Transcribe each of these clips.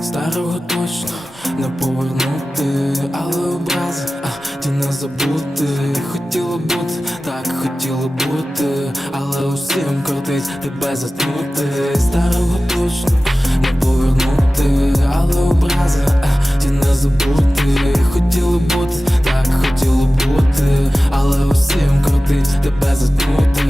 Старого точно не повернути, але образи, а ті не забути. Хотіло бути, так хотіло бути, але усім крутить тебе заткнути. Старого точно не повернути, але образи, а ті не забути. Хотіло бути, так хотіло бути, але усім крутить тебе заткнути.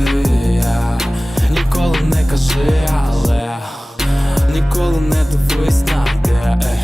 Я ніколи не кажи, ніколи не дивись на те, е,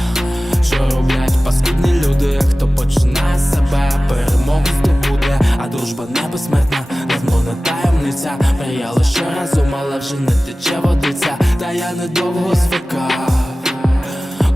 що роблять паскудні люди, хто починає себе, перемогу здобуде, а дружба не безсмертна, давно не таємниця. Мріяли ще разом, але вже не тече водиця, та я недовго звикав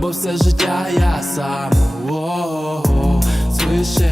бо все життя я сам. О-о-о, Свише час,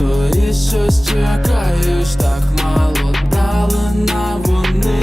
стоїш, щось чекаєш, так мало дали нам вони.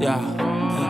Я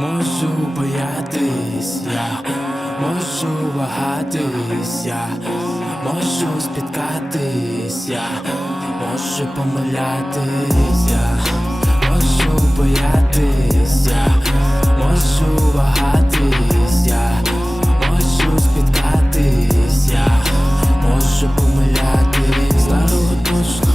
можу боятись, я можу вагатись, я можу спіткатись, я можу помилятись, я